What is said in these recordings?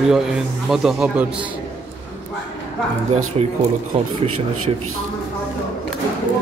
We are in Mother Hubbard's, and that's what you call a cod fish and the chips.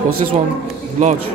What's this one? Large.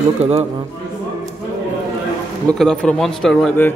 Look at that, man. Look at that for a monster right there.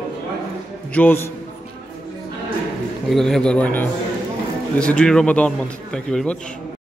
Jaws. We're gonna have that right now. This is during Ramadan month. Thank you very much.